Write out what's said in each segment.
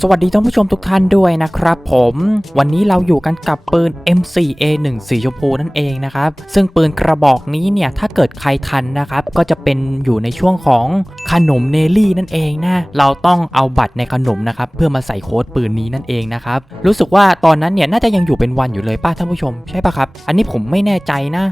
สวัสดีท่านผู้ชมทุกท่านด้วยนะครับผมวันนี้เราอยู่กันกับปืน M4A1 สีชมพูนั่นเองนะครับ ซึ่งปืนกระบอกนี้เนี่ยถ้าเกิดใครทันนะครับ ก็จะเป็นอยู่ในช่วงของขนมเนลี่นั่นเองนะเราต้องเอาบัตรในขนมนะครับ เพื่อมาใส่โค้ดปืนนี้นั่นเองนะครับ รู้สึกว่าตอนนั้นเนี่ยน่าจะยังอยู่เป็นวันอยู่เลยป้าท่านผู้ชมใช่ปะครับ อันนี้ผมไม่แน่ใจนะ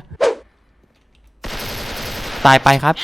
ตายไปครับ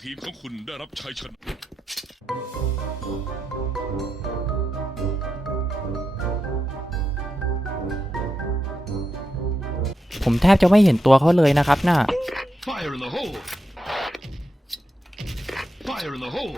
ทีมของคุณได้รับชัยชนะ ผมแทบจะไม่เห็นตัวเขาเลยนะครับน่า Fire in the hole Fire in the hole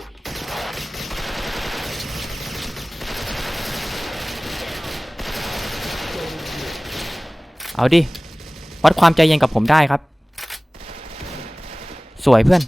เอาดิ วัดความใจเย็นกับผมได้ครับ สวยเพื่อน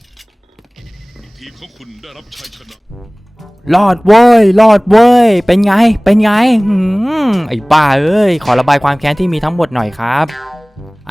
ทีมของคุณได้รับชัยชนะรอดเว้ยรอดเว้ย เป็นไง เป็นไงหืมไอ้บ้าเอ้ย ขอระบายความแค้นที่มีทั้งหมดหน่อยครับ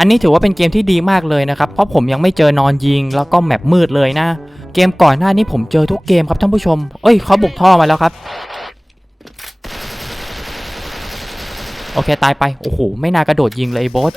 อันนี้ถือว่าเป็นเกมที่ดีมากเลยนะครับ เพราะผมยังไม่เจอนอนยิง แล้วก็แมปมืดเลยนะ เกมก่อนหน้านี้ผมเจอทุกเกมครับท่านผู้ชม เอ้ยเขาบุกท่อมาแล้วครับ โอเคตายไป โอ้โห ไม่น่ากระโดดยิงเลยไอ้โบส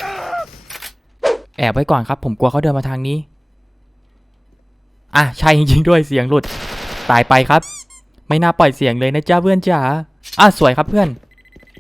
แอบไว้ก่อนครับ ผมกลัวเขาเดินมาทางนี้ อะใช่จริงๆด้วยเสียงหลุด ตายไปครับ ไม่น่าปล่อยเสียงเลยนะจ้าเพื่อนจ๋า อะสวยครับเพื่อน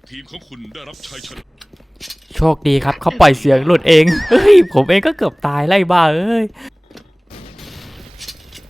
ทีมของคุณได้รับชัยชนะ โชคดีครับเขาปล่อยเสียงหลุดเองเฮ้ยผมเองก็เกือบตายไล่บ้าเอ้ย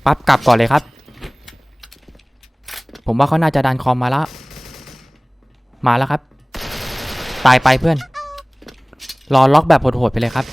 ปั๊บกลับก่อนเลยครับ ผมว่าเขาน่าจะดันคอมมาแล้ว มาแล้วครับ ตายไปเพื่อน รอล็อกแบบโหดๆไปเลยครับ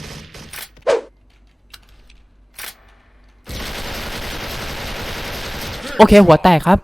โอเคหัวแตกครับ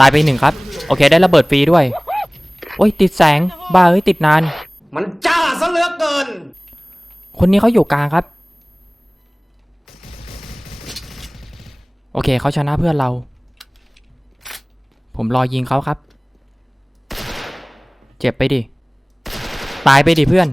ตายไปหนึ่งครับ โอเคได้ระเบิดฟรีด้วย โอ้ยติดแสง บ้าเอ้ยติดนาน มันจ้าซะเหลือเกิน คนนี้เขาอยู่กลางครับ โอเคเขาชนะเพื่อนเรา ผมรอยิงเขาครับ เจ็บไปดิ ตายไปดิเพื่อน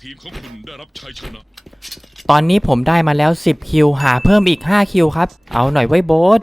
ทีมของคุณได้รับชัยชนะ ตอนนี้ผมได้มาแล้ว 10 คิว หาเพิ่มอีก 5 คิวครับ เอาหน่อยไว้โบส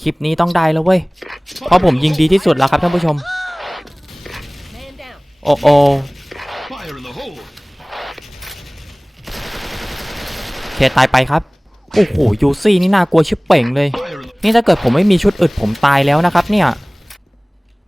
คลิปนี้ต้องได้แล้วเว้ย เพราะผมยิงดีที่สุดแล้วครับท่านผู้ชม โอ้โอเคตายไปครับ โอ้โห ยูซี่นี่น่ากลัวชิบเป่งเลย นี่ถ้าเกิดผมไม่มีชุดอึดผมตายแล้วนะครับเนี่ย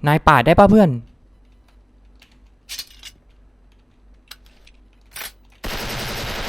นายป่าดได้ป่ะเพื่อน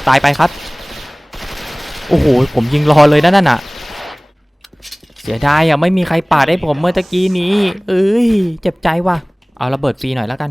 ตายไปครับ โอ้โห ผมยิงรอเลยนะนั่นน่ะ เสียดายอะไม่มีใครป่าดให้ผมเมื่อตะกี้นี้ เอ้ย เจ็บใจว่ะ เอาระเบิดฟรีหน่อยแล้วกัน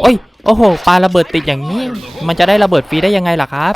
โอ้ย โอ้โห ปาระเบิดติดอย่างนี้ มันจะได้ระเบิดฟรีได้ยังไงล่ะครับ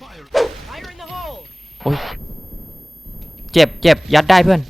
Fire Fire in the hole. เจ็บเจ็บยัดได้เพื่อน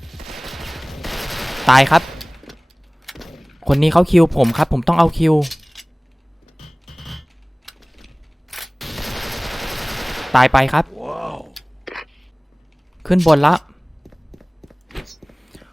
ตายครับ คนนี้เขาคิวผมครับ ผมต้องเอาคิว ตายไปครับ ขึ้นบนละ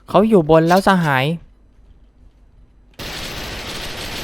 เขาอยู่บนแล้วสหาย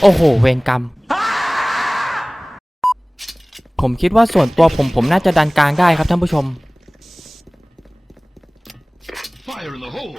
โอ้โห เวรกรรม ผมคิดว่าส่วนตัวผมผมน่าจะดันกลางได้ครับท่านผู้ชม Fire in the hole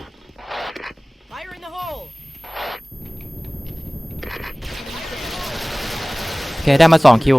Fire in the hole. โอเค ได้มา 2 คิว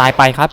ตายไปครับ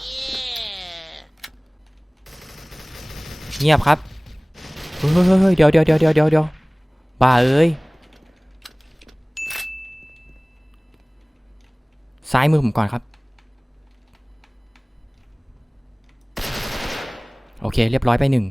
เงียบครับ เฮ้ยเดี๋ยวเดี๋ยวเดี๋ยวเดี๋ยวเดี๋ยวเดี๋ยวบ้าเอ้ย ซ้ายมือผมก่อนครับ โอเค เรียบร้อยไปหนึ่ง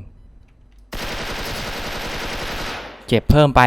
เจ็บเพิ่มไป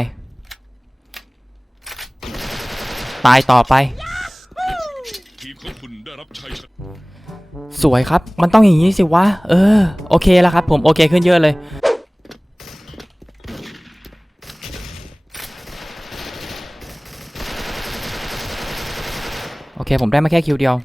ตายต่อไปทีมของคุณได้รับชัยชนะ สวยครับ มันต้องอย่างนี้สิวะ เออ โอเคแล้วครับผม โอเคขึ้นเยอะเลย โอเค ผมได้มาแค่คิวเดียว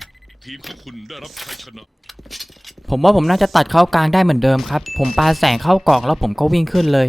ทีมของคุณได้รับชัยชนะ ผมว่าผมน่าจะตัดเข้ากลางได้เหมือนเดิมครับ ผมปาแสงเข้ากล่องแล้วผมก็วิ่งขึ้นเลย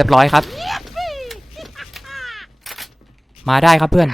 รียบร้อยครับ มาได้ครับเพื่อน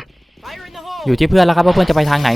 อยู่ที่เพื่อนแล้วครับว่าเพื่อนจะไปทางไหน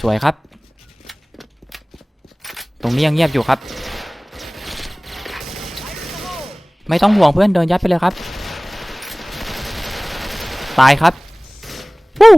สวยครับ ตรงนี้ยังเงียบอยู่ครับ ไม่ต้องห่วงเพื่อนเดินยัดไปเลยครับ ตายครับวู้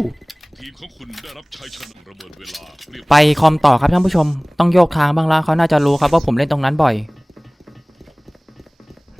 มของคุณได้รับชัยชนะระเบิดเวลาเรียบไปคอมต่อครับท่านผู้ชม ต้องโยกทางบ้างล้วเขาน่าจะรู้ครับว่าผมเล่นตรงนั้นบ่อย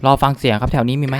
รอฟังเสียงครับแถวนี้มีไหม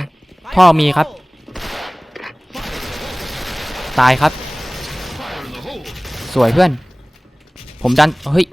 Fire Follow in the me ครับ ตายครับ สวยเพื่อน ผมดันเฮ้ย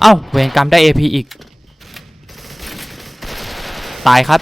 เอ้าเวรกรรมได้ AP อีก ตายครับ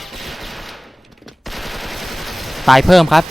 ตายเพิ่มครับ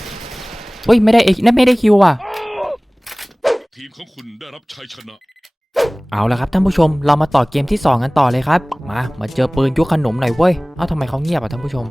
เฮ้ยไม่ได้เอนั่นไม่ได้คิวว่ะ ทีมของคุณได้รับชัยชนะ เอาละครับท่านผู้ชมเรามาต่อเกมที่ 2 กันต่อเลยครับ มามาเจอปืนยุคขนมหน่อยเว้ยเอ้าทำไมเขาเงียบอะท่านผู้ชม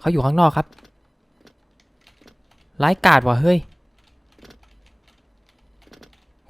เขาอยู่ข้างนอกครับร้ายกาดว่ะเฮ้ย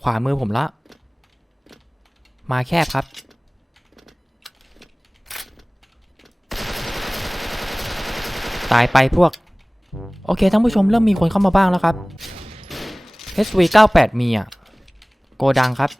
ขวามือผมละ มาแคบครับตายไปพวก โอเคท่านผู้ชมเริ่มมีคนเข้ามาบ้างแล้วครับ SV98 มีอะ โกดังครับ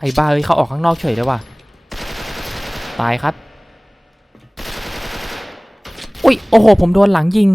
ไอ้บ้าเอ้ยเขาออกข้างนอกเฉยเลยว่ะ ตายครับ อุ้ย โอ้โห ผมโดนหลังยิง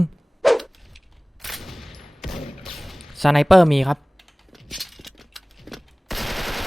สไนเปอร์มีครับ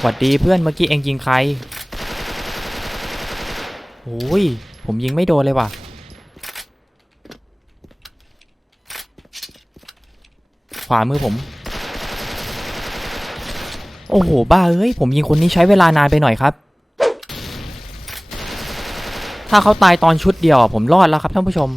หวัดดีเพื่อนเมื่อกี้เองยิงใครโอ้ย ผมยิงไม่โดนเลยว่ะ วามือผม โอ้โห บ้าเอ้ย ผมยิงคนนี้ใช้เวลานานไปหน่อยครับ ถ้าเขาตายตอนชุดเดียว ผมรอดแล้วครับท่านผู้ชม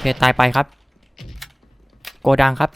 เพจตายไปครับ โกดังครับ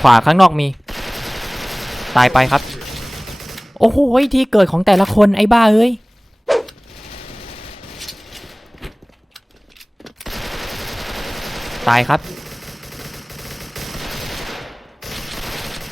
ขวาข้างนอกมี ตายไปครับ โอ้โหที่เกิดของแต่ละคนไอ้บ้าเอ้ย ตายครับ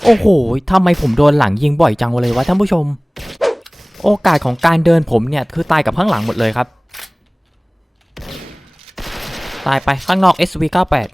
โอ้โหทำไมผมโดนหลังยิงบ่อยจังเลยวะท่านผู้ชม โอกาสของการเดินผมเนี่ยคือตายกับข้างหลังหมดเลยครับ ตายไปข้างนอก SV98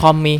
คอมมี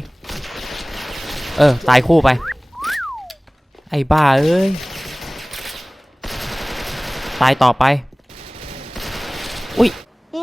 เออ ตายคู่ไป ไอ้บ้าเอ้ย ตายต่อไป อุ้ย โ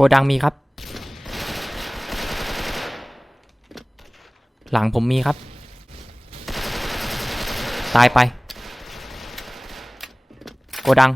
กดังมีครับ หลังผมมีครับ ตายไป โกดัง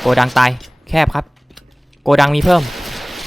โกดังตาย แคบครับ โกดังมีเพิ่ม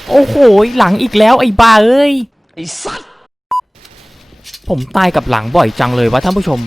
โอ้โห หลังอีกแล้วไอ้บ้าเอ้ย ไอ้สัตว์ ผมตายกับหลังบ่อยจังเลยวะท่านผู้ชม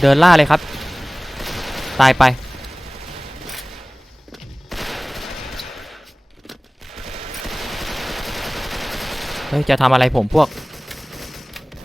เดินล่าเลยครับ ตายไป ฮ้ยจะทำอะไรผมพวก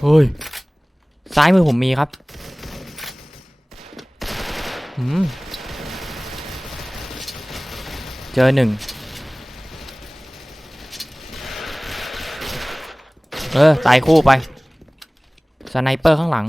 เฮ้ยซ้ายมือผมมีครับอืมเจอหนึ่งเออตายคู่ไปสไนเปอร์ข้างหลัง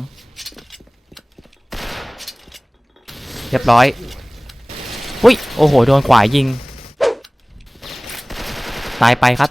เรียบร้อยอุ้ย โอ้โห โดนขวายิง ตายไปครับ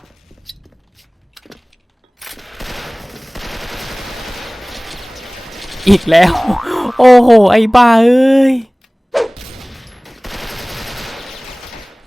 อีกแล้ว โอ้โห ไอ้บ้าเอ้ย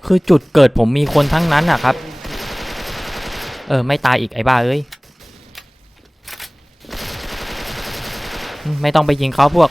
คือจุดเกิดผมมีคนทั้งนั้นอะครับ เออ ไม่ตายอีกไอ้บ้าเอ้ย ไม่ต้องไปยิงเขาพวก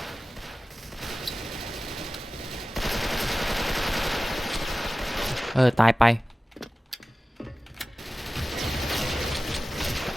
เออ ตายไป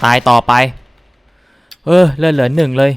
ตายต่อไป เออเลือเหลือหนึ่งเลย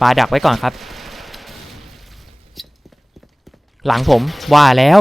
ปลาดักไว้ก่อนครับ หลังผมว่าแล้ว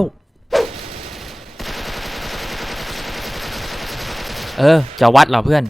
เออ จะวัดเหรอเพื่อน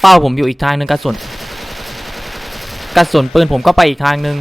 เป้าผมอยู่อีกทางหนึ่งกระสุนกระสุนปืนผมก็ไปอีกทางหนึ่ง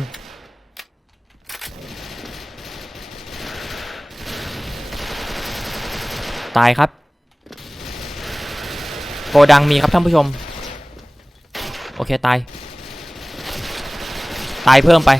ตายครับ โกดังมีครับท่านผู้ชม โอเค ตาย ตายเพิ่มไป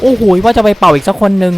โอ้โหว่าจะไปเป่าอีกสักคนหนึ่ง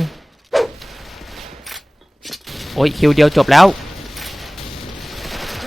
โอ้ยคิวเดียวจบแล้ว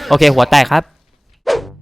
โอเค หัวแตกครับ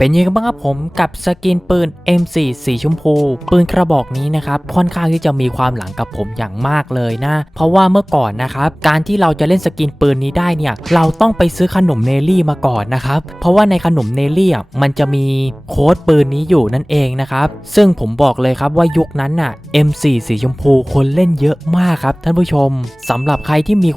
เป็นยังไงบ้างครับผมกับสกินปืน M4 สีชมพู ปืนกระบอกนี้นะครับค่อนข้างที่จะมีความหลังกับผมอย่างมากเลยนะ เพราะว่าเมื่อก่อนนะครับการที่เราจะเล่นสกินปืนนี้ได้เนี่ยเราต้องไปซื้อขนมเนลลี่มาก่อนนะครับเพราะว่าในขนมเนลลี่อะมันจะมีโค้ดปืนนี้อยู่นั่นเองนะครับซึ่งผมบอกเลยครับว่ายุคนั้นน่ะ M4 สีชมพูคนเล่นเยอะมากครับท่านผู้ชมสำหรับใครที่มี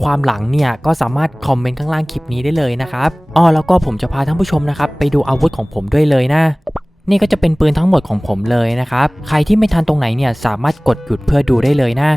ความหลังเนี่ยก็สามารถคอมเมนต์ข้างล่างคลิปนี้ได้เลยนะครับอ้อแล้วก็ผมจะพาท่านผู้ชมนะครับไปดูอาวุธของผมด้วยเลยนะ นี่ก็จะเป็นปืนทั้งหมดของผมเลยนะครับ ใครที่ไม่ทันตรงไหนเนี่ยสามารถกดหยุดเพื่อดูได้เลยนะ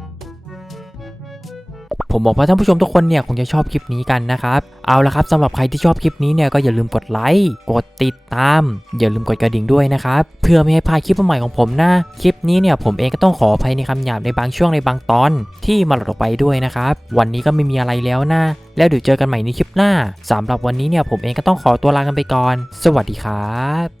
ผมบอกว่าท่านผู้ชมทุกคนเนี่ยคงจะชอบคลิปนี้กันนะครับ เอาละครับสำหรับใครที่ชอบคลิปนี้เนี่ยก็อย่าลืมกดไลค์กดติดตาม อย่าลืมกดกระดิ่งด้วยนะครับเพื่อไม่ให้พลาดคลิปใหม่ของผมนะคลิปนี้เนี่ยผมเองก็ต้องขออภัยในคำหยาบในบางช่วงในบางตอน ที่มาหลุดออกไปด้วยนะครับวันนี้ก็ไม่มีอะไรแล้วนะแล้วเดี๋ยวเจอกันใหม่ในคลิปหน้าสำหรับวันนี้เนี่ยผมเองก็ต้องขอตัวลากันไปก่อน สวัสดีครับ